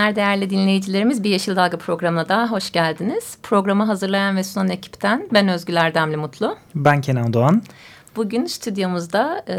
günler değerli dinleyicilerimiz. Bir Yeşil Dalga programına daha hoş geldiniz. Programı hazırlayan ve sunan ekipten ben Özgül Erdemli Mutlu. Ben Kenan Doğan. Bugün stüdyomuzda e,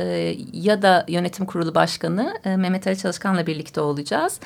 ya da yönetim kurulu başkanı e, Mehmet Ali Çalışkan'la birlikte olacağız.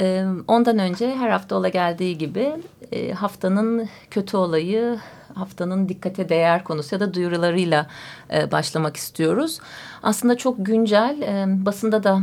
E, ondan önce her hafta ola geldiği gibi e, haftanın kötü olayı, haftanın dikkate değer konusu ya da duyurularıyla e, başlamak istiyoruz. Aslında çok güncel, e, basında da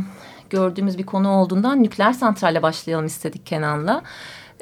gördüğümüz bir konu olduğundan nükleer santralle başlayalım istedik Kenan'la.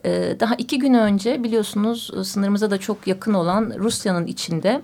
Ee, daha iki gün önce biliyorsunuz sınırımıza da çok yakın olan Rusya'nın içinde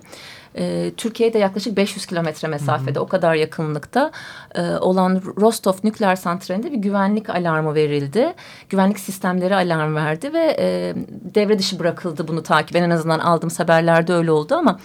e, Türkiye'de yaklaşık 500 kilometre mesafede hı hı. o kadar yakınlıkta e, olan Rostov nükleer santralinde bir güvenlik alarmı verildi. Güvenlik sistemleri alarm verdi ve e, devre dışı bırakıldı bunu takip. En azından aldığım haberlerde öyle oldu ama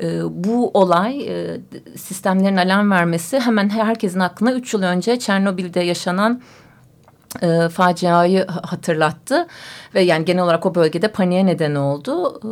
e, bu olay e, sistemlerin alarm vermesi hemen herkesin aklına üç yıl önce Çernobil'de yaşanan e, faciayı hatırlattı ve yani genel olarak o bölgede paniğe neden oldu. E,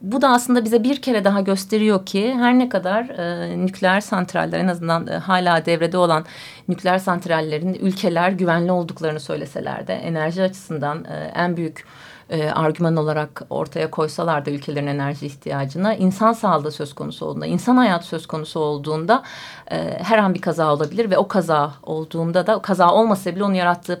bu da aslında bize bir kere daha gösteriyor ki her ne kadar e, nükleer santraller en azından e, hala devrede olan nükleer santrallerin ülkeler güvenli olduklarını söyleseler de enerji açısından e, en büyük e, argüman olarak ortaya koysalar da ülkelerin enerji ihtiyacına insan sağlığı söz konusu olduğunda, insan hayatı söz konusu olduğunda e, her an bir kaza olabilir ve o kaza olduğunda da kaza olmasa bile onun yarattığı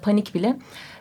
panik bile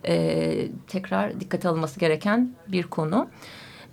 e, tekrar dikkate alınması gereken bir konu.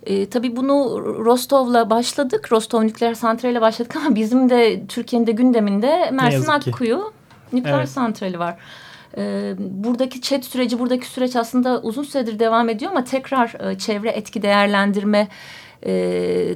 E, tabii bunu Rostov'la başladık. Rostov nükleer santraliyle başladık ama bizim de Türkiye'nin de gündeminde Mersin Akkuyu nükleer evet. santrali var. E, buradaki chat süreci, buradaki süreç aslında uzun süredir devam ediyor ama tekrar e, çevre etki değerlendirme e,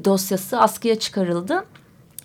dosyası askıya çıkarıldı.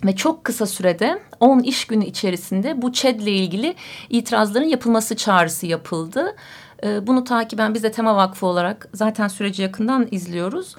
Ve çok kısa sürede 10 iş günü içerisinde bu ÇED ile ilgili itirazların yapılması çağrısı yapıldı. E, bunu takiben biz de Tema Vakfı olarak zaten süreci yakından izliyoruz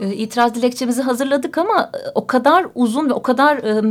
itiraz dilekçemizi hazırladık ama e, o kadar uzun ve o kadar e,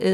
e,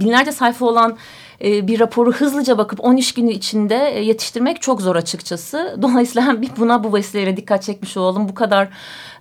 binlerce sayfa olan e, bir raporu hızlıca bakıp 10 iş günü içinde e, yetiştirmek çok zor açıkçası. Dolayısıyla hem buna bu vesileyle dikkat çekmiş olalım. Bu kadar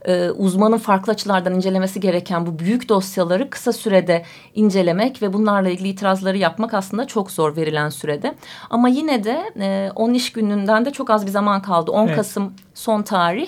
e, uzmanın farklı açılardan incelemesi gereken bu büyük dosyaları kısa sürede incelemek ve bunlarla ilgili itirazları yapmak aslında çok zor verilen sürede. Ama yine de e, 10 iş gününden de çok az bir zaman kaldı. 10 evet. Kasım son tarih.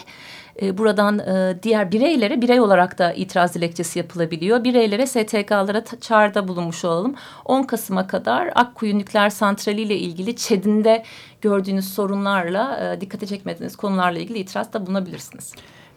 E, buradan e, diğer bireylere birey olarak da itiraz dilekçesi yapılabiliyor. Bireylere STK'lara çağrıda bulunmuş olalım. 10 Kasım'a kadar Akkuyu Nükleer Santrali ile ilgili ÇED'inde gördüğünüz sorunlarla e, dikkate çekmediğiniz konularla ilgili itirazda bulunabilirsiniz.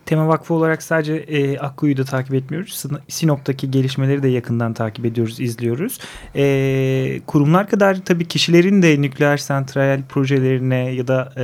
Tema Vakfı olarak sadece e, Akkuyu'yu da takip etmiyoruz. Sinop'taki gelişmeleri de yakından takip ediyoruz, izliyoruz. E, kurumlar kadar tabii kişilerin de nükleer santral projelerine ya da e,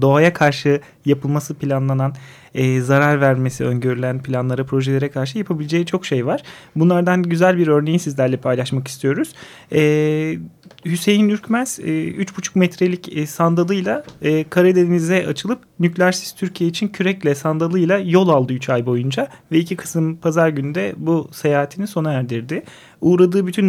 doğaya karşı yapılması planlanan e, zarar vermesi öngörülen planlara, projelere karşı yapabileceği çok şey var. Bunlardan güzel bir örneği sizlerle paylaşmak istiyoruz. E, Hüseyin Ürkmez 3,5 e, metrelik e, sandalıyla e, Karadeniz'e açılıp Nükleersiz Türkiye için kürekle sandalıyla yol aldı 3 ay boyunca ve 2 Kasım pazar günü de bu seyahatini sona erdirdi. Uğradığı bütün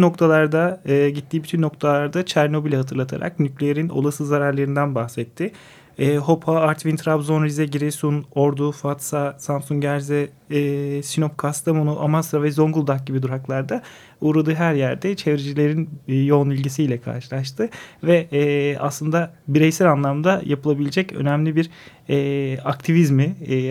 noktalarda, gittiği bütün noktalarda Çernobil'i hatırlatarak nükleerin olası zararlarından bahsetti e, Hopa, Artvin, Trabzon, Rize, Giresun, Ordu, Fatsa, Samsun, Gerze, e, Sinop, Kastamonu, Amasra ve Zonguldak gibi duraklarda uğradığı her yerde çevrecilerin e, yoğun ilgisiyle karşılaştı. Ve e, aslında bireysel anlamda yapılabilecek önemli bir e, aktivizmi e,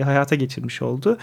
hayata geçirmiş oldu.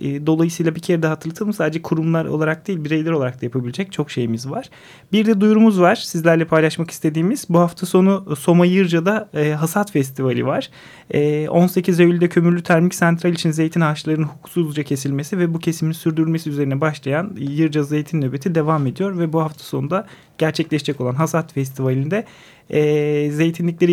E, dolayısıyla bir kere daha hatırlatalım sadece kurumlar olarak değil bireyler olarak da yapabilecek çok şeyimiz var. Bir de duyurumuz var sizlerle paylaşmak istediğimiz. Bu hafta sonu Soma Yırca'da e, Hasat Festivali var. E, 18 Eylül'de kömürlü termik santral için zeytin ağaçlarının hukuksuzca kesilmesi ve bu kesimin sürdürülmesi üzerine başlayan Yırca Zeytin Nöbeti devam ediyor ve bu hafta sonunda gerçekleşecek olan Hasat Festivali'nde e, zeytinlikleri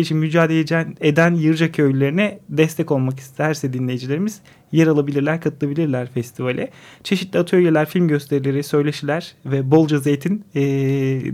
için mücadele eden Yırca köylülerine destek olmak isterse dinleyicilerimiz yer alabilirler, katılabilirler festivale. Çeşitli atölyeler, film gösterileri, söyleşiler ve bolca zeytin e,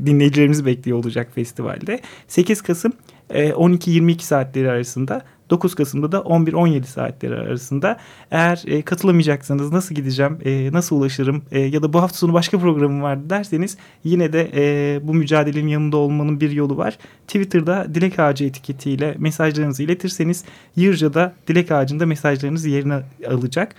dinleyicilerimizi bekliyor olacak festivalde. 8 Kasım e, 12-22 saatleri arasında 9 Kasım'da da 11-17 saatleri arasında. Eğer e, katılamayacaksanız nasıl gideceğim, e, nasıl ulaşırım e, ya da bu hafta sonu başka programım vardı derseniz yine de e, bu mücadelenin yanında olmanın bir yolu var. Twitter'da Dilek Ağacı etiketiyle mesajlarınızı iletirseniz Yırca'da Dilek Ağacı'nda mesajlarınız yerine alacak.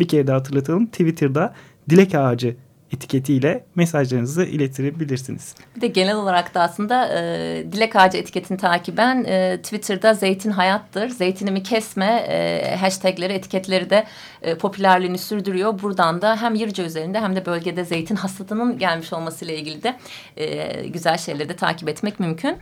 Bir kere daha hatırlatalım. Twitter'da Dilek Ağacı etiketiyle mesajlarınızı iletebilirsiniz. Bir de genel olarak da aslında e, Dilek Ağacı etiketini takiben e, Twitter'da zeytin hayattır, zeytinimi kesme e, hashtagleri, etiketleri de e, popülerliğini sürdürüyor. Buradan da hem Yırca üzerinde hem de bölgede zeytin hasadının gelmiş olmasıyla ilgili de e, güzel şeyleri de takip etmek mümkün.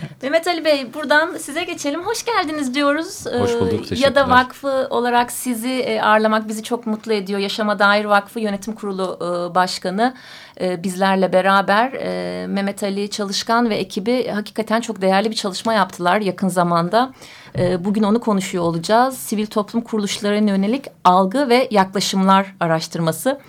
Evet. Mehmet Ali Bey buradan size geçelim. Hoş geldiniz diyoruz. Hoş bulduk. Teşekkürler. Ya da vakfı olarak sizi e, ağırlamak bizi çok mutlu ediyor. Yaşama Dair Vakfı Yönetim Kurulu e, Başkanı e, bizlerle beraber e, Mehmet Ali Çalışkan ve ekibi hakikaten çok değerli bir çalışma yaptılar yakın zamanda. E, bugün onu konuşuyor olacağız. Sivil toplum kuruluşlarına yönelik algı ve yaklaşımlar araştırması.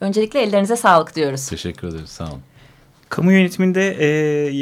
Öncelikle ellerinize sağlık diyoruz. Teşekkür ederiz. Sağ olun. Kamu yönetiminde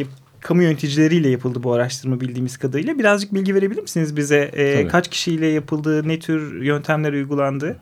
e, kamu yöneticileriyle yapıldı bu araştırma bildiğimiz kadarıyla. Birazcık bilgi verebilir misiniz bize? E, kaç kişiyle yapıldı, ne tür yöntemler uygulandı?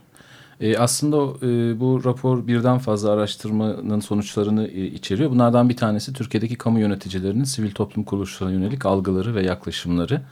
E, aslında e, bu rapor birden fazla araştırmanın sonuçlarını e, içeriyor. Bunlardan bir tanesi Türkiye'deki kamu yöneticilerinin sivil toplum kuruluşlarına yönelik algıları ve yaklaşımları.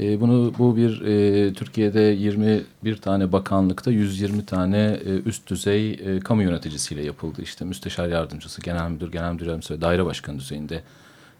E, bunu bu bir e, Türkiye'de 21 tane bakanlıkta 120 tane e, üst düzey e, kamu yöneticisiyle yapıldı. İşte müsteşar yardımcısı, genel müdür, genel müdür yardımcısı ve daire başkanı düzeyinde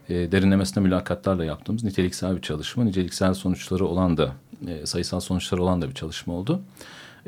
e, derinlemesine mülakatlarla yaptığımız niteliksel bir çalışma. Niceliksel sonuçları olan da e, sayısal sonuçları olan da bir çalışma oldu.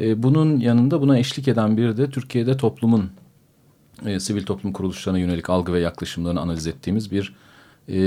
E, bunun yanında buna eşlik eden bir de Türkiye'de toplumun e, sivil toplum kuruluşlarına yönelik algı ve yaklaşımlarını analiz ettiğimiz bir e,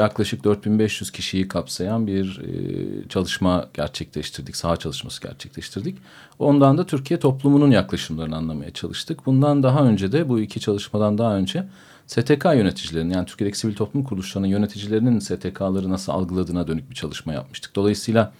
yaklaşık 4500 kişiyi kapsayan bir e, çalışma gerçekleştirdik. Saha çalışması gerçekleştirdik. Ondan da Türkiye toplumunun yaklaşımlarını anlamaya çalıştık. Bundan daha önce de bu iki çalışmadan daha önce STK yöneticilerinin yani Türkiye'deki sivil toplum kuruluşlarının yöneticilerinin STK'ları nasıl algıladığına dönük bir çalışma yapmıştık. Dolayısıyla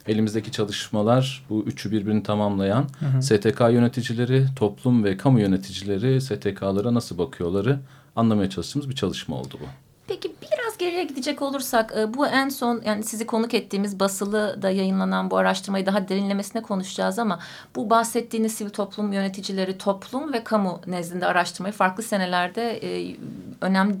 elimizdeki çalışmalar bu üçü birbirini tamamlayan hı hı. STK yöneticileri, toplum ve kamu yöneticileri STK'lara nasıl bakıyorları anlamaya çalıştığımız bir çalışma oldu bu. Peki biraz geriye gidecek olursak e, bu en son yani sizi konuk ettiğimiz basılı da yayınlanan bu araştırmayı daha derinlemesine konuşacağız ama bu bahsettiğiniz sivil toplum yöneticileri toplum ve kamu nezdinde araştırmayı farklı senelerde e, önemli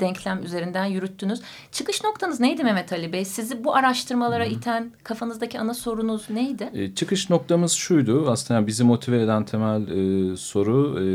denklem üzerinden yürüttünüz. Çıkış noktanız neydi Mehmet Ali Bey? Sizi bu araştırmalara Hı -hı. iten kafanızdaki ana sorunuz neydi? E, çıkış noktamız şuydu aslında bizi motive eden temel e, soru e,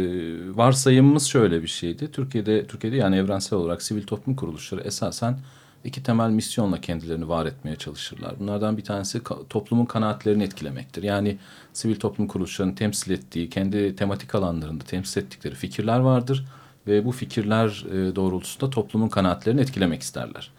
varsayımımız şöyle bir şeydi. Türkiye'de Türkiye'de yani evrensel olarak sivil toplum kuruluşları esasen iki temel misyonla kendilerini var etmeye çalışırlar. Bunlardan bir tanesi toplumun kanaatlerini etkilemektir. Yani sivil toplum kuruluşlarının temsil ettiği, kendi tematik alanlarında temsil ettikleri fikirler vardır ve bu fikirler e, doğrultusunda toplumun kanaatlerini etkilemek isterler.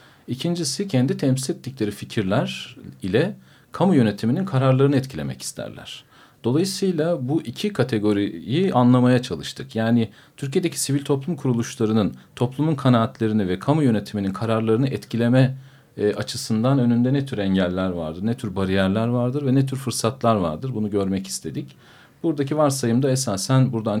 İkincisi kendi temsil ettikleri fikirler ile kamu yönetiminin kararlarını etkilemek isterler. Dolayısıyla bu iki kategoriyi anlamaya çalıştık. Yani Türkiye'deki sivil toplum kuruluşlarının toplumun kanaatlerini ve kamu yönetiminin kararlarını etkileme e, açısından önünde ne tür engeller vardır, ne tür bariyerler vardır ve ne tür fırsatlar vardır bunu görmek istedik. Buradaki varsayım da esasen buradan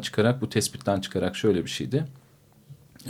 çıkarak, bu tespitten çıkarak şöyle bir şeydi.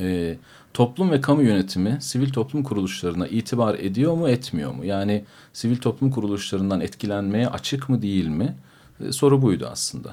E, toplum ve kamu yönetimi sivil toplum kuruluşlarına itibar ediyor mu, etmiyor mu? Yani sivil toplum kuruluşlarından etkilenmeye açık mı, değil mi? E, soru buydu aslında.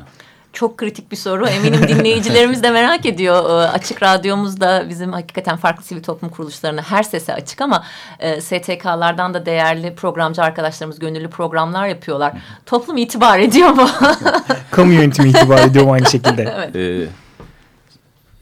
Çok kritik bir soru. Eminim dinleyicilerimiz de merak ediyor. E, açık Radyomuzda bizim hakikaten farklı sivil toplum kuruluşlarına her sese açık ama e, STK'lardan da değerli programcı arkadaşlarımız gönüllü programlar yapıyorlar. Toplum itibar ediyor mu? Kamu yönetimi itibar ediyor mu aynı şekilde? evet. Ee,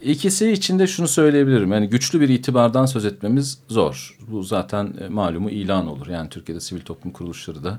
İkisi içinde şunu söyleyebilirim. Yani güçlü bir itibardan söz etmemiz zor. Bu zaten malumu ilan olur. Yani Türkiye'de sivil toplum kuruluşları da e,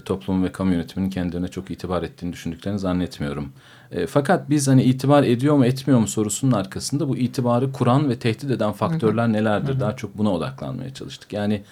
toplum ve kamu yönetiminin kendilerine çok itibar ettiğini düşündüklerini zannetmiyorum. E, fakat biz hani itibar ediyor mu etmiyor mu sorusunun arkasında bu itibarı kuran ve tehdit eden faktörler nelerdir? Daha çok buna odaklanmaya çalıştık. Yani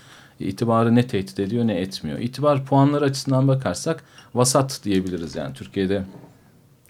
itibarı ne tehdit ediyor ne etmiyor. İtibar puanları açısından bakarsak vasat diyebiliriz yani Türkiye'de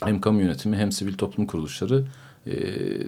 hem kamu yönetimi hem sivil toplum kuruluşları e,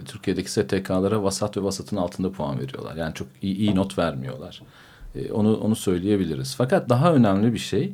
Türkiye'deki STK'lara vasat ve vasatın altında puan veriyorlar. Yani çok iyi, iyi not vermiyorlar. E, onu onu söyleyebiliriz. Fakat daha önemli bir şey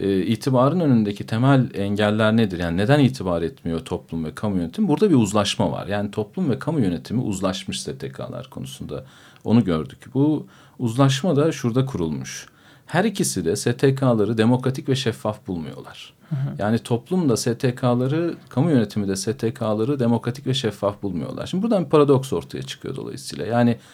e, itibarın önündeki temel engeller nedir? Yani neden itibar etmiyor toplum ve kamu yönetimi? Burada bir uzlaşma var. Yani toplum ve kamu yönetimi uzlaşmış STK'lar konusunda. Onu gördük. Bu uzlaşma da şurada kurulmuş. Her ikisi de STK'ları demokratik ve şeffaf bulmuyorlar. Hı hı. Yani toplum da STK'ları, kamu yönetimi de STK'ları demokratik ve şeffaf bulmuyorlar. Şimdi buradan bir paradoks ortaya çıkıyor dolayısıyla. Yani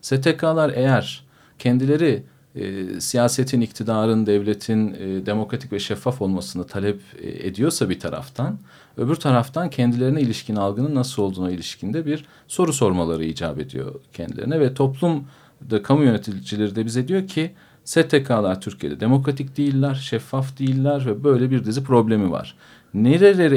STK'lar eğer kendileri e, siyasetin, iktidarın, devletin e, demokratik ve şeffaf olmasını talep e, ediyorsa bir taraftan, öbür taraftan kendilerine ilişkin algının nasıl olduğuna ilişkinde bir soru sormaları icap ediyor kendilerine ve toplum da kamu yöneticileri de bize diyor ki STK'lar Türkiye'de demokratik değiller, şeffaf değiller ve böyle bir dizi problemi var. Nereleri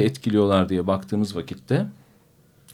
etkiliyorlar diye baktığımız vakitte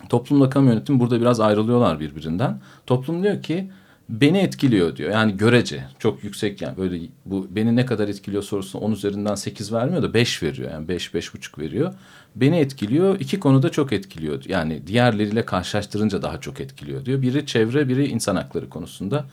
toplumla kamu yönetimi burada biraz ayrılıyorlar birbirinden. Toplum diyor ki beni etkiliyor diyor. Yani görece çok yüksek yani böyle bu beni ne kadar etkiliyor sorusuna 10 üzerinden 8 vermiyor da 5 veriyor. Yani 5 buçuk veriyor. Beni etkiliyor. iki konuda çok etkiliyor. Yani diğerleriyle karşılaştırınca daha çok etkiliyor diyor. Biri çevre, biri insan hakları konusunda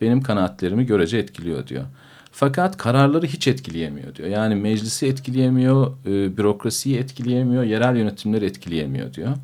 benim kanaatlerimi görece etkiliyor diyor. Fakat kararları hiç etkileyemiyor diyor. Yani meclisi etkileyemiyor, e, bürokrasiyi etkileyemiyor, yerel yönetimleri etkileyemiyor diyor.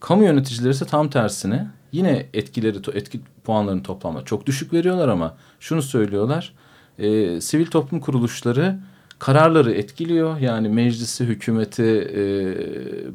Kamu yöneticileri ise tam tersine yine etkileri etki puanlarını toplamda çok düşük veriyorlar ama şunu söylüyorlar. E, sivil toplum kuruluşları kararları etkiliyor. Yani meclisi, hükümeti, e,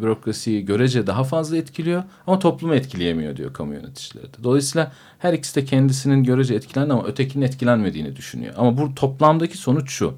bürokrasiyi görece daha fazla etkiliyor. Ama toplumu etkileyemiyor diyor kamu yöneticileri de. Dolayısıyla her ikisi de kendisinin görece etkilendi ama ötekinin etkilenmediğini düşünüyor. Ama bu toplamdaki sonuç şu.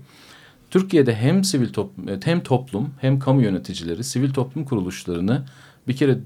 Türkiye'de hem sivil toplum hem toplum hem kamu yöneticileri sivil toplum kuruluşlarını bir kere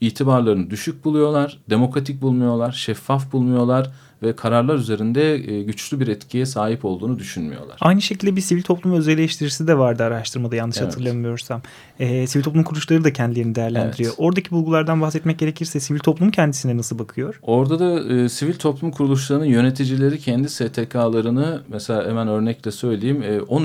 itibarlarını düşük buluyorlar, demokratik bulmuyorlar, şeffaf bulmuyorlar ve kararlar üzerinde e, güçlü bir etkiye sahip olduğunu düşünmüyorlar. Aynı şekilde bir sivil toplum öz eleştirisi de vardı araştırmada yanlış evet. hatırlamıyorsam. E, sivil toplum kuruluşları da kendilerini değerlendiriyor. Evet. Oradaki bulgulardan bahsetmek gerekirse sivil toplum kendisine nasıl bakıyor? Orada da e, sivil toplum kuruluşlarının yöneticileri kendi STK'larını mesela hemen örnekle söyleyeyim e, 10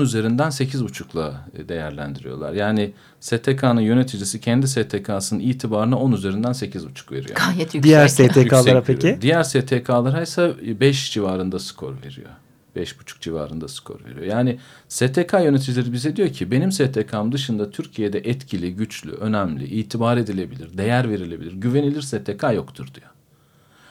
üzerinden 8,5'la e, değerlendiriyorlar. Yani STK'nın yöneticisi kendi STK'sının itibarına 10 üzerinden 8,5 veriyor. Gayet yüksek. Diğer STK'lara peki? Diğer STK'lara ise 5 civarında skor veriyor. 5,5 civarında skor veriyor. Yani STK yöneticileri bize diyor ki benim STK'm dışında Türkiye'de etkili, güçlü, önemli, itibar edilebilir, değer verilebilir, güvenilir STK yoktur diyor.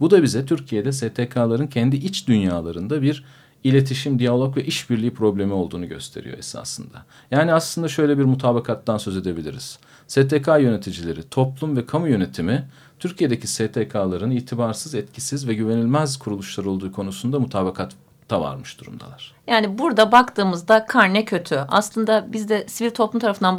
Bu da bize Türkiye'de STK'ların kendi iç dünyalarında bir iletişim, diyalog ve işbirliği problemi olduğunu gösteriyor esasında. Yani aslında şöyle bir mutabakattan söz edebiliriz. STK yöneticileri, toplum ve kamu yönetimi Türkiye'deki STK'ların itibarsız, etkisiz ve güvenilmez kuruluşlar olduğu konusunda mutabakat da varmış durumdalar. Yani burada baktığımızda karne kötü. Aslında biz de sivil toplum tarafından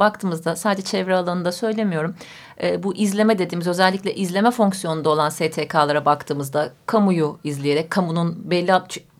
baktığımızda sadece çevre alanında söylemiyorum. E, bu izleme dediğimiz özellikle izleme fonksiyonunda olan STK'lara baktığımızda kamuyu izleyerek kamunun belli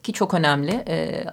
ki çok önemli. E,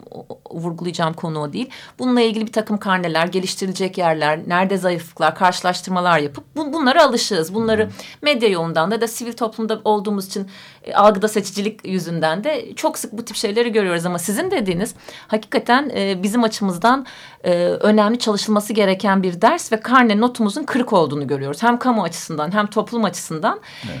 vurgulayacağım konu o değil. Bununla ilgili bir takım karneler, geliştirilecek yerler, nerede zayıflıklar, karşılaştırmalar yapıp bun, bunlara alışığız. Bunları medya yolundan da da sivil toplumda olduğumuz için e, algıda seçicilik yüzünden de çok sık bu tip şeyleri görüyoruz. Ama sizin dediğiniz hakikaten e, bizim açımızdan e, önemli çalışılması gereken bir ders ve karne notumuzun kırık olduğunu görüyoruz. Hem kamu açısından hem toplum açısından. Evet.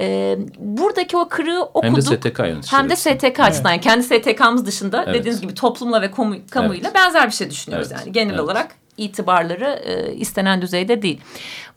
E, buradaki o kırığı okuduk. Hem de STK Hem de STK açısından. Evet. kendi STK'mız dışında evet. dediğiniz gibi toplumla ve kamu, kamuyla evet. benzer bir şey düşünüyoruz. Evet. Yani genel evet. olarak itibarları e, istenen düzeyde değil.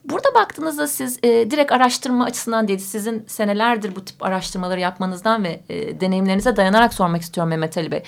Burada baktığınızda siz e, direkt araştırma açısından değil, sizin senelerdir bu tip araştırmaları yapmanızdan ve e, deneyimlerinize dayanarak sormak istiyorum Mehmet Ali Bey.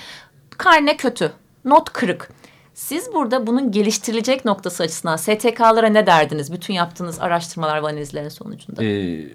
Karne kötü, not kırık. Siz burada bunun geliştirilecek noktası açısından STK'lara ne derdiniz? Bütün yaptığınız araştırmalar ve analizlerin sonucunda. Ee,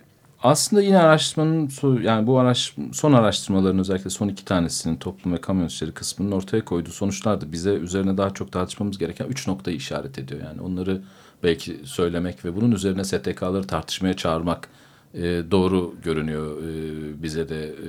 aslında yine araştırmanın yani bu araş, son araştırmaların özellikle son iki tanesinin toplum ve kamu yöneticileri kısmının ortaya koyduğu sonuçlar da bize üzerine daha çok tartışmamız gereken üç noktayı işaret ediyor. Yani onları belki söylemek ve bunun üzerine STK'ları tartışmaya çağırmak e, doğru görünüyor e, bize de e,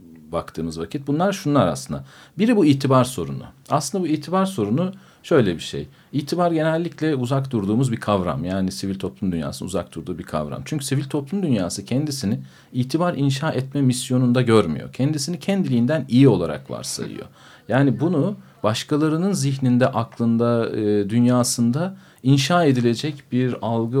baktığımız vakit. Bunlar şunlar aslında. Biri bu itibar sorunu. Aslında bu itibar sorunu şöyle bir şey. İtibar genellikle uzak durduğumuz bir kavram. Yani sivil toplum dünyasının uzak durduğu bir kavram. Çünkü sivil toplum dünyası kendisini itibar inşa etme misyonunda görmüyor. Kendisini kendiliğinden iyi olarak varsayıyor. Yani bunu başkalarının zihninde, aklında, e, dünyasında inşa edilecek bir algı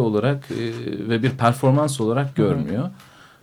olarak e, ve bir performans olarak görmüyor. Hı hı.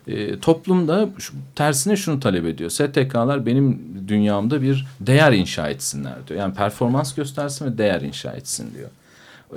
E, toplumda şu, tersine şunu talep ediyor. STK'lar benim dünyamda bir değer inşa etsinler diyor. Yani performans göstersin ve değer inşa etsin diyor.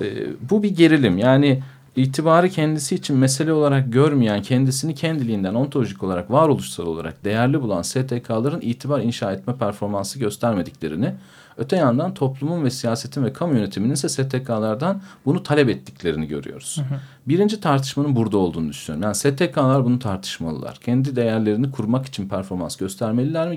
E, bu bir gerilim. Yani itibarı kendisi için mesele olarak görmeyen, kendisini kendiliğinden ontolojik olarak, varoluşsal olarak değerli bulan STK'ların itibar inşa etme performansı göstermediklerini, öte yandan toplumun ve siyasetin ve kamu yönetiminin ise STK'lardan bunu talep ettiklerini görüyoruz. Hı hı. Birinci tartışmanın burada olduğunu düşünüyorum. Yani STK'lar bunu tartışmalılar. Kendi değerlerini kurmak için performans göstermeliler mi,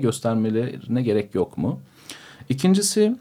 göstermelerine gerek yok mu? İkincisi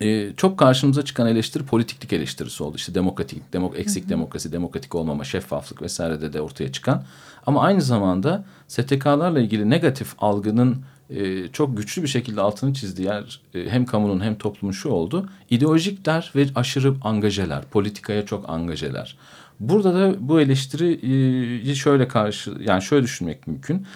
e, çok karşımıza çıkan eleştiri politiklik eleştirisi oldu. İşte demokratik, demok eksik demokrasi, demokratik olmama, şeffaflık vesairede de ortaya çıkan. Ama aynı zamanda STK'larla ilgili negatif algının e, çok güçlü bir şekilde altını çizdiği yer e, hem kamunun hem toplumun şu oldu. İdeolojikler ve aşırı angajeler, politikaya çok angajeler. Burada da bu eleştiriyi şöyle karşı yani şöyle düşünmek mümkün.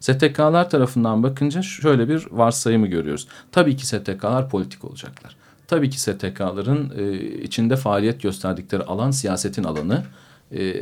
STK'lar tarafından bakınca şöyle bir varsayımı görüyoruz. Tabii ki STK'lar politik olacaklar. Tabii ki STK'ların e, içinde faaliyet gösterdikleri alan siyasetin alanı e,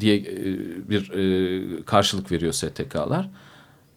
diye e, bir e, karşılık veriyor STK'lar.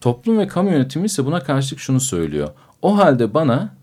Toplum ve kamu yönetimi ise buna karşılık şunu söylüyor. O halde bana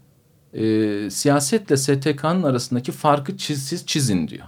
e, siyasetle STK'nın arasındaki farkı çiz, siz çizin diyor.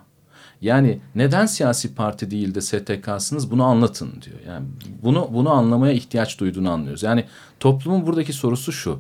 Yani neden siyasi parti değil de STK'sınız bunu anlatın diyor. Yani bunu bunu anlamaya ihtiyaç duyduğunu anlıyoruz. Yani toplumun buradaki sorusu şu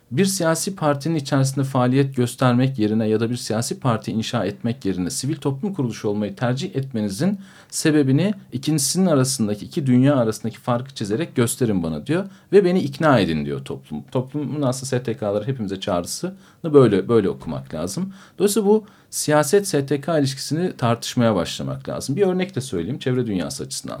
bir siyasi partinin içerisinde faaliyet göstermek yerine ya da bir siyasi parti inşa etmek yerine sivil toplum kuruluşu olmayı tercih etmenizin sebebini ikincisinin arasındaki iki dünya arasındaki farkı çizerek gösterin bana diyor ve beni ikna edin diyor toplum. Toplumun aslında STK'ları hepimize çağrısını böyle böyle okumak lazım. Dolayısıyla bu siyaset STK ilişkisini tartışmaya başlamak lazım. Bir örnek de söyleyeyim çevre dünyası açısından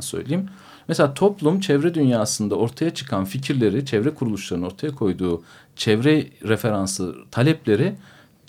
söyleyeyim. Mesela toplum çevre dünyasında ortaya çıkan fikirleri, çevre kuruluşlarının ortaya koyduğu çevre referansı talepleri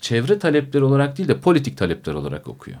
çevre talepleri olarak değil de politik talepler olarak okuyor.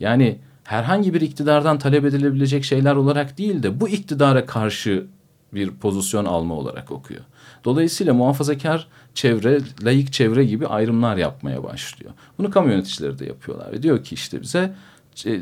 Yani herhangi bir iktidardan talep edilebilecek şeyler olarak değil de bu iktidara karşı bir pozisyon alma olarak okuyor. Dolayısıyla muhafazakar çevre, layık çevre gibi ayrımlar yapmaya başlıyor. Bunu kamu yöneticileri de yapıyorlar. Ve diyor ki işte bize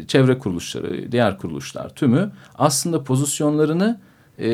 çevre kuruluşları, diğer kuruluşlar tümü aslında pozisyonlarını e,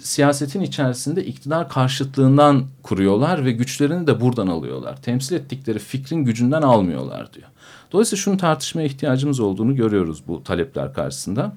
siyasetin içerisinde iktidar karşıtlığından kuruyorlar ve güçlerini de buradan alıyorlar. Temsil ettikleri fikrin gücünden almıyorlar diyor. Dolayısıyla şunu tartışmaya ihtiyacımız olduğunu görüyoruz bu talepler karşısında.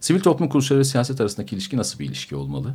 Sivil toplum kuruluşları ve siyaset arasındaki ilişki nasıl bir ilişki olmalı?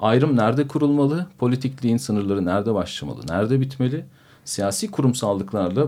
Ayrım nerede kurulmalı? Politikliğin sınırları nerede başlamalı? Nerede bitmeli? Siyasi kurumsallıklarla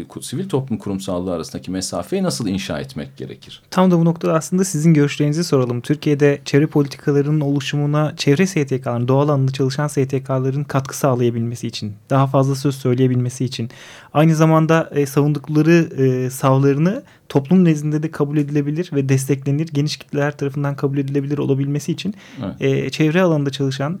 sivil toplum kurumsallığı arasındaki mesafeyi nasıl inşa etmek gerekir? Tam da bu noktada aslında sizin görüşlerinizi soralım. Türkiye'de çevre politikalarının oluşumuna çevre STK'ların, doğal alanında çalışan STK'ların katkı sağlayabilmesi için, daha fazla söz söyleyebilmesi için, aynı zamanda e, savundukları e, savlarını toplum nezdinde de kabul edilebilir ve desteklenir, geniş kitleler tarafından kabul edilebilir olabilmesi için evet. e, çevre alanında çalışan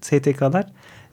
STK'lar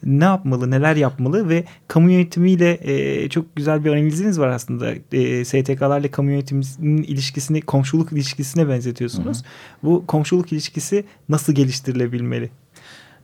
ne yapmalı, neler yapmalı ve kamu yönetimiyle e, çok güzel bir analiziniz var aslında. E, STK'larla kamu yönetiminin ilişkisini komşuluk ilişkisine benzetiyorsunuz. Hı hı. Bu komşuluk ilişkisi nasıl geliştirilebilmeli?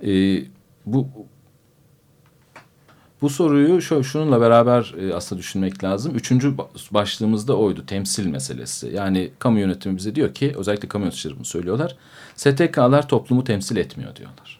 E, bu bu soruyu şu, şununla beraber e, aslında düşünmek lazım. Üçüncü başlığımızda oydu temsil meselesi. Yani kamu yönetimi bize diyor ki özellikle kamu yöneticileri bunu söylüyorlar. STK'lar toplumu temsil etmiyor diyorlar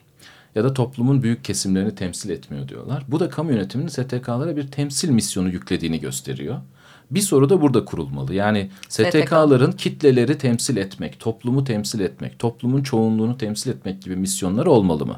ya da toplumun büyük kesimlerini temsil etmiyor diyorlar. Bu da kamu yönetiminin STK'lara bir temsil misyonu yüklediğini gösteriyor. Bir soru da burada kurulmalı. Yani STK'ların kitleleri temsil etmek, toplumu temsil etmek, toplumun çoğunluğunu temsil etmek gibi misyonları olmalı mı?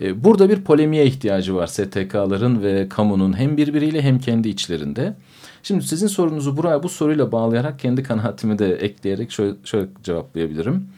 Ee, burada bir polemiğe ihtiyacı var STK'ların ve kamunun hem birbiriyle hem kendi içlerinde. Şimdi sizin sorunuzu buraya bu soruyla bağlayarak kendi kanaatimi de ekleyerek şöyle, şöyle cevaplayabilirim.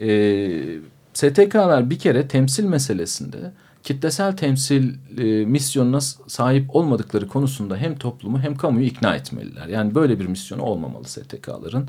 Ee, STK'lar bir kere temsil meselesinde kitlesel temsil e, misyonuna sahip olmadıkları konusunda hem toplumu hem kamuyu ikna etmeliler. Yani böyle bir misyonu olmamalı STK'ların.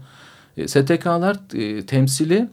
E, STK'lar e, temsili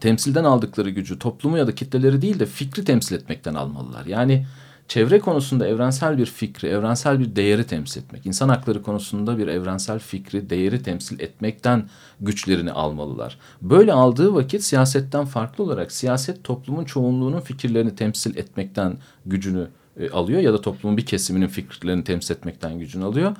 temsilden aldıkları gücü toplumu ya da kitleleri değil de fikri temsil etmekten almalılar. Yani çevre konusunda evrensel bir fikri, evrensel bir değeri temsil etmek, insan hakları konusunda bir evrensel fikri, değeri temsil etmekten güçlerini almalılar. Böyle aldığı vakit siyasetten farklı olarak siyaset toplumun çoğunluğunun fikirlerini temsil etmekten gücünü e, alıyor ya da toplumun bir kesiminin fikirlerini temsil etmekten gücünü alıyor.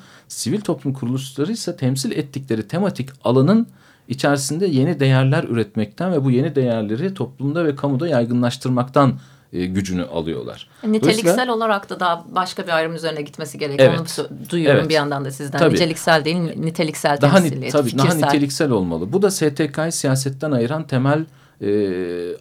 Sivil toplum kuruluşları ise temsil ettikleri tematik alanın içerisinde yeni değerler üretmekten ve bu yeni değerleri toplumda ve kamuda yaygınlaştırmaktan e, gücünü alıyorlar. Niteliksel olarak da daha başka bir ayrım üzerine gitmesi gerekiyor. Evet. Onu duyuyorum evet. bir yandan da sizden. Tabii. Niceliksel değil, niteliksel daha temsiliyet, tabii, fikirsel. Daha niteliksel olmalı. Bu da STK'yı siyasetten ayıran temel e,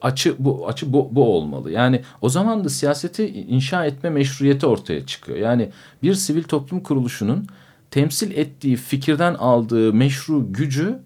açı bu açı bu, bu olmalı. Yani o zaman da siyaseti inşa etme meşruiyeti ortaya çıkıyor. Yani bir sivil toplum kuruluşunun temsil ettiği fikirden aldığı meşru gücü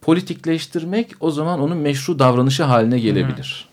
politikleştirmek o zaman onun meşru davranışı haline gelebilir.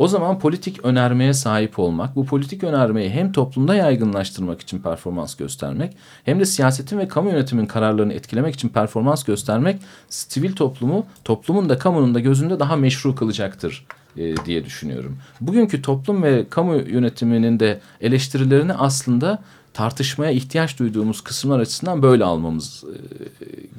O zaman politik önermeye sahip olmak, bu politik önermeyi hem toplumda yaygınlaştırmak için performans göstermek, hem de siyasetin ve kamu yönetimin kararlarını etkilemek için performans göstermek, sivil toplumu, toplumun da kamunun da gözünde daha meşru kılacaktır e, diye düşünüyorum. Bugünkü toplum ve kamu yönetiminin de eleştirilerini aslında tartışmaya ihtiyaç duyduğumuz kısımlar açısından böyle almamız e,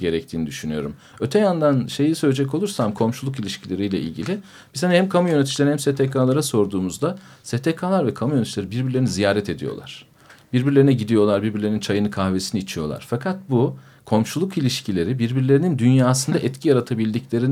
gerektiğini düşünüyorum. Öte yandan şeyi söyleyecek olursam komşuluk ilişkileriyle ilgili biz hani hem kamu yöneticilerine hem STK'lara sorduğumuzda STK'lar ve kamu yöneticileri birbirlerini ziyaret ediyorlar. Birbirlerine gidiyorlar, birbirlerinin çayını kahvesini içiyorlar. Fakat bu komşuluk ilişkileri birbirlerinin dünyasında etki yaratabildikleri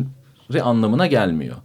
anlamına gelmiyor.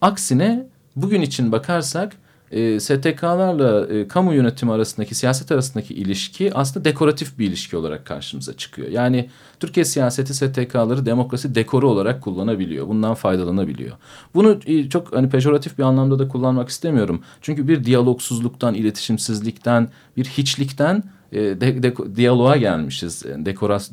Aksine bugün için bakarsak e, STK'larla e, kamu yönetimi arasındaki, siyaset arasındaki ilişki aslında dekoratif bir ilişki olarak karşımıza çıkıyor. Yani Türkiye siyaseti STK'ları demokrasi dekoru olarak kullanabiliyor. Bundan faydalanabiliyor. Bunu e, çok hani pejoratif bir anlamda da kullanmak istemiyorum. Çünkü bir diyalogsuzluktan, iletişimsizlikten, bir hiçlikten e, de, de, diyaloğa gelmişiz. Dekoras,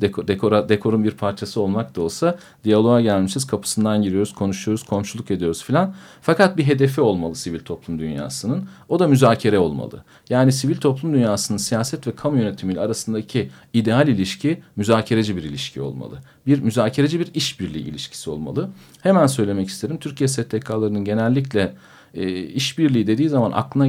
deko, dekora, dekorun bir parçası olmak da olsa diyaloğa gelmişiz. Kapısından giriyoruz, konuşuyoruz, komşuluk ediyoruz filan. Fakat bir hedefi olmalı sivil toplum dünyasının. O da müzakere olmalı. Yani sivil toplum dünyasının siyaset ve kamu yönetimiyle arasındaki ideal ilişki müzakereci bir ilişki olmalı. Bir müzakereci bir işbirliği ilişkisi olmalı. Hemen söylemek isterim. Türkiye STK'larının genellikle e, işbirliği dediği zaman aklına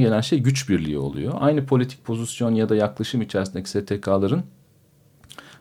gelen şey güç birliği oluyor. Aynı politik pozisyon ya da yaklaşım içerisindeki STK'ların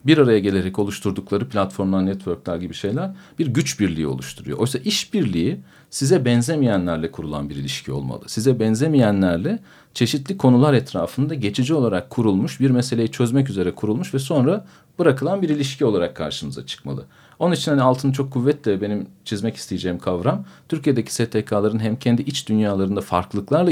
bir araya gelerek oluşturdukları platformlar, networkler gibi şeyler bir güç birliği oluşturuyor. Oysa işbirliği size benzemeyenlerle kurulan bir ilişki olmalı. Size benzemeyenlerle çeşitli konular etrafında geçici olarak kurulmuş, bir meseleyi çözmek üzere kurulmuş ve sonra bırakılan bir ilişki olarak karşımıza çıkmalı. Onun için hani altını çok kuvvetle benim çizmek isteyeceğim kavram Türkiye'deki STK'ların hem kendi iç dünyalarında farklılıklarla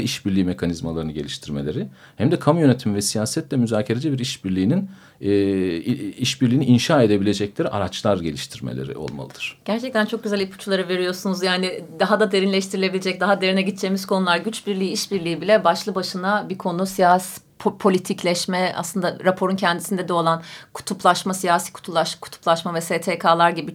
işbirliği mekanizmalarını geliştirmeleri hem de kamu yönetimi ve siyasetle müzakereci bir işbirliğinin e, işbirliğini inşa edebilecekleri araçlar geliştirmeleri olmalıdır. Gerçekten çok güzel ipuçları veriyorsunuz. Yani daha da derinleştirilebilecek, daha derine gideceğimiz konular güç birliği, işbirliği bile başlı başına bir konu siyasi politikleşme aslında raporun kendisinde de olan kutuplaşma, siyasi kutulaş, kutuplaşma ve STK'lar gibi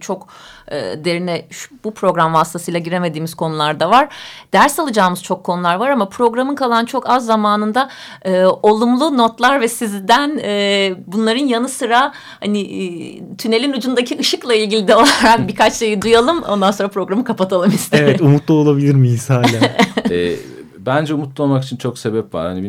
çok e, derine şu, bu program vasıtasıyla giremediğimiz konular da var. Ders alacağımız çok konular var ama programın kalan çok az zamanında e, olumlu notlar ve sizden e, bunların yanı sıra hani e, tünelin ucundaki ışıkla ilgili de olarak birkaç şeyi duyalım. Ondan sonra programı kapatalım isterim. Evet umutlu olabilir miyiz hala? bence umutlu olmak için çok sebep var. Hani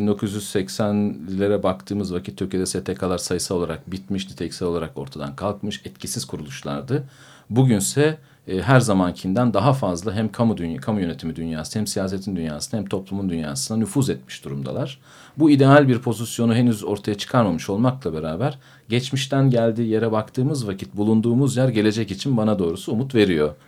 1980'lere baktığımız vakit Türkiye'de STK'lar sayısal olarak bitmiş, niteliksel olarak ortadan kalkmış, etkisiz kuruluşlardı. Bugünse e, her zamankinden daha fazla hem kamu dünya, kamu yönetimi dünyası, hem siyasetin dünyasına, hem toplumun dünyasına nüfuz etmiş durumdalar. Bu ideal bir pozisyonu henüz ortaya çıkarmamış olmakla beraber geçmişten geldiği yere baktığımız vakit bulunduğumuz yer gelecek için bana doğrusu umut veriyor.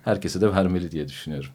Herkese de vermeli diye düşünüyorum.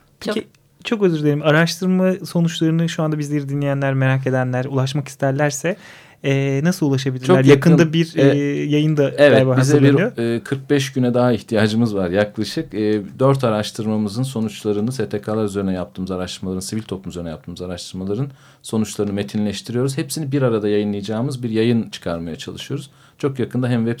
Peki çok özür dilerim. Araştırma sonuçlarını şu anda bizleri dinleyenler, merak edenler ulaşmak isterlerse e, nasıl ulaşabilirler? Çok yakın, Yakında bir e, yayın da evet, bize bir e, 45 güne daha ihtiyacımız var yaklaşık. E, 4 araştırmamızın sonuçlarını STK'lar üzerine yaptığımız araştırmaların, sivil toplum üzerine yaptığımız araştırmaların sonuçlarını metinleştiriyoruz. Hepsini bir arada yayınlayacağımız bir yayın çıkarmaya çalışıyoruz. Çok yakında hem web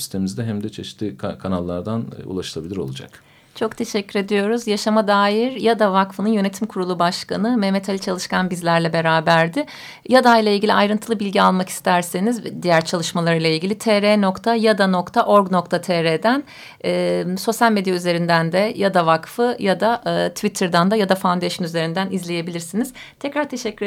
sitemizde hem de çeşitli kanallardan e, ulaşılabilir olacak. Çok teşekkür ediyoruz. Yaşama Dair YADA Vakfı'nın yönetim kurulu başkanı Mehmet Ali Çalışkan bizlerle beraberdi. YADA ile ilgili ayrıntılı bilgi almak isterseniz diğer çalışmalarıyla ilgili tr.yada.org.tr'den e, sosyal medya üzerinden de YADA Vakfı ya da e, Twitter'dan da YADA Foundation üzerinden izleyebilirsiniz. Tekrar teşekkür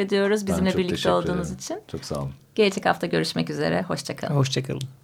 ediyoruz bizimle birlikte olduğunuz ederim. için. Çok sağ olun. Gelecek hafta görüşmek üzere. Hoşçakalın. Hoşçakalın.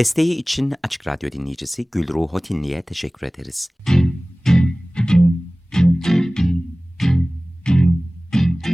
Desteği için Açık Radyo dinleyicisi Gülruh Hotinli'ye teşekkür ederiz.